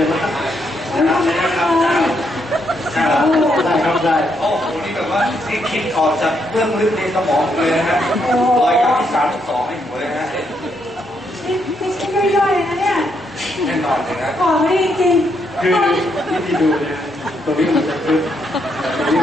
ร็จแล้วนะครับได้ครับได้โอ้โหนี่แบบว่าที่คิดออกจากเรื่องลึกในสมองเลยนะฮะร้อยกับที่สามสองให้หัวเลยนะฮะนี่ไม่ใช่ย่อยๆนะเนี่ยแน่นอนเลยนะก่อนไม่จริงคือวิธีดูเนี่ยตรงนี้มันจะขึ้นตรงนี้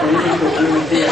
ตรงนี้มันสูงนี่มันเตี้ย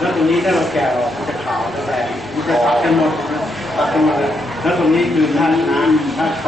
แล้วตรงนี้ถ้าเราแกะออกมันจะขาวจะแดงมันจะตัดกันหมดนะตัดกันหมดเลยแล้วตรงนี้คือธาตุน้ำธาตุไฟ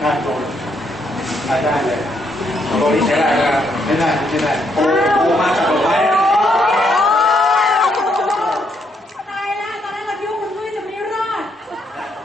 ธาตุลม ใช้ได้เลยตัวนี้ใช้ได้นะครับไม่ได้ไม่ได้โอ้โหมาจากดอกไม้นะตายแล้วตอนแรกเราคิดว่าคุณตุ้ยจะไม่รอด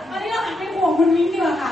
ตอนนี้เราหันไปห่วงคุณมิ้นดีกว่าค่ะ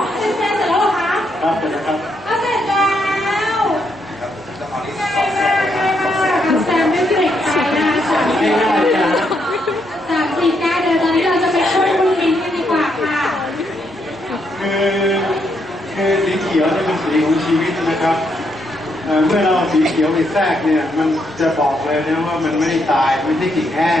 เอ่อเมื่อเราเอาสีเขียวไปแทรกเนี่ย มันจะบอกเลยนะว่ามันไม่ได้ตายไม่ใช่กิ่งแห้ง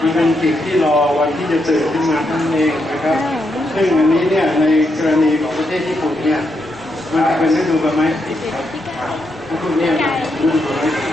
มันเป็นกิ่งที่รอวันที่จะตื่นขึ้นมาท่านนเองนะครับ ซึ่งอันนี้เนี่ยในกรณีของประเทศญี่ปุ่นเนี่ยมันจะเป็นฤดูใบไม้ผลิครับฤดูเนี่ยฤดูใบไม้ผลิ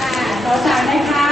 อ่าเราสามนะคะ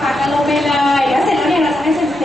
ฝากกันลงไปเลยเดี๋ยวเสร็จแล้วเนี่ยเราจะให้เซนเซ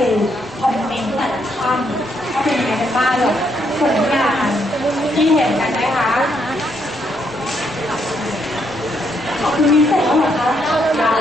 คอมเมนต์แต่ละท่านว่าเป็นยังไงกันบ้างหรอกผลงานที่เห็นกันนะคะ คุณมิ้นเสร็จแล้วเหรอคะยัง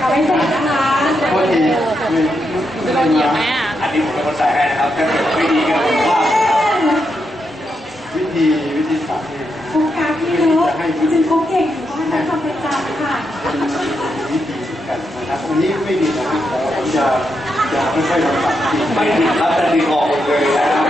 ยังไม่เสร็จนะคะโทษทีไม่ไม่ได้มาอันนี้ผมเป็นคนใส่ให้นะครับถ้าเกิดไม่ดีก็ผมว่าวิธีวิธีสับเนี่ยโฟกัสพี่เนอะจริงๆเขาเก่งอยู่ว่าทำประจำค่ะเป็นวิธีกันนะครับอันนี้ไม่ดีนะครับแต่ผมจะจะค่อยๆลองปรับทีไม่ดครับแต่ดึงออกหมดเลยนะครับ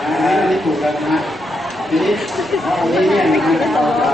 อันนี้อันนี้ถูกแล้วนะฮะทีนี้อันนี้เนี่ยนะครับเราจะ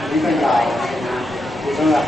อันนี้ก็ยาวนะ คือสำหรับ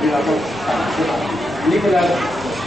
นี่เราก็ตัดขึ้นอันนี้เวลา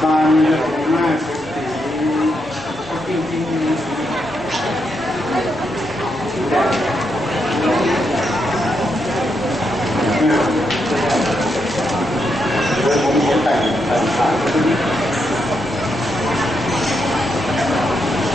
บานมันจะสวยมากเป็นสีจริงสีแดงเนี่ยเดี๋ยวผมจะแต่งแต่งขาตรงนี้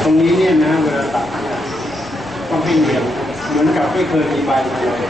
ตรงนี้เนี่ยนะเวลาตัดต้องให้เหนียวเหมือนกับไม่เคยมีใบมาเลย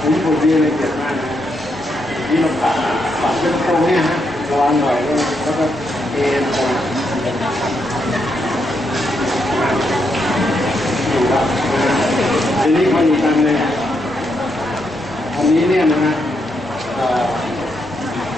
ผมผมเรียนเละเอียดมากนะ นี่เราตัดตัดเป็นตรงเนี่ยฮะระวังหน่อยแล้วก็เอ็นตรงอยู่ครับทีนี้พออีกอันเลยอันนี้เนี่ยนะฮะเ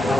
รา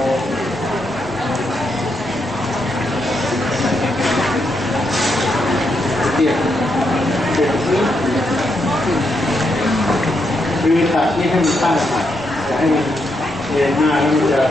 เปลี่ยนเปลี่ยนซื้คือตัดนี่ให้มันตั้งใหม่จะให้มัน รียนหน้าแล้วมันจะ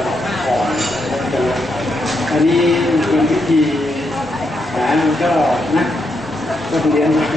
อ่อนจะอันนี้เป็นวิธีแหมมันก็นะก็เรียนนะ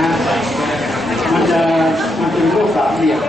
นะมันจะมันเป็นรูปสามเหลี่ยม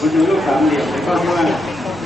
มันเป็นรูปสามเหลี่ยมแล้วก็ที่ว่า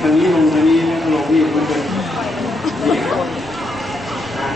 ทางนี้ลงทางนี้ล้วก็ลงนี่มันเป็น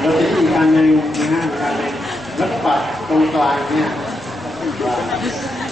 เราจะอีกอันหนึ่งนะฮะกอันหนึ่งแล้วปัดตรงกลางเนี่ย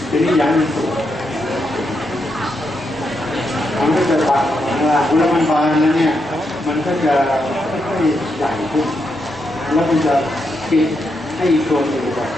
ทีนี้ย้ายมันสูงมันก็จะปัดว่าเวลามันบานแล้วเนี่ย มันก็จะค่อยใหญ่ขึ้น แล้วมันจะปิดให้อีกตัวหนึ่งก่อน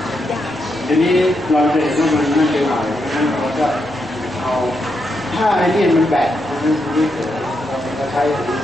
ทีนี้เราจะเห็นว่ามันนั่เป็นหน่อยนะเราก็เอาถ้าไอ้นี่มันแบกมันไม่เกิดเราจะใช้อันนี้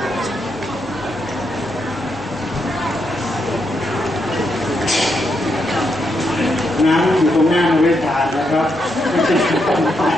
น้ำอยู่ตรงหน้าเอาไว้ทานนะ ครับไม่ใช่ต้มไม้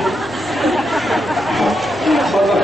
เพราะว่า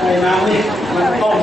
ไอ้น้ำนี่มันต้ม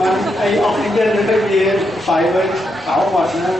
มันไอ้ออกซิเจนมันไม่มีใส่ไว้เผาหมดนะ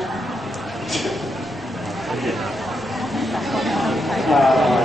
เอ่อ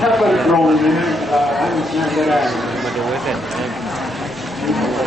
ถ้าเป็นโปรงนะฮะเอ่อให้มันน่าก็ได้มาดูให้เสร็จให้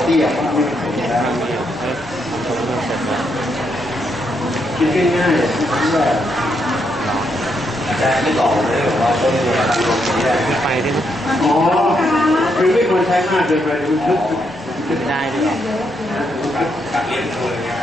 เตี้ยมากไม่ถึงแล้วให้ให้ทำตัวให้เสร็จแล้วคิดง่ายๆว่า แต่ไม่ต่อเลยว่าต้นเรือตัดลงนี้ได้ขึ้นไปที่อ๋อคือไม่ควรใช้มากเกินไปเดี๋ยวมันทึบขึ้นไม่ได้ด้วยเหรอตัดเลี้ยงตัวเลยนะ